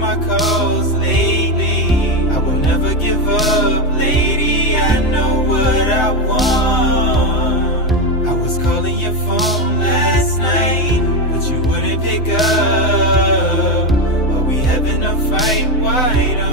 my cause lately. I will never give up, lady. I know what I want. I was calling your phone last night, but you wouldn't pick up. Are we having a fight? Why don't?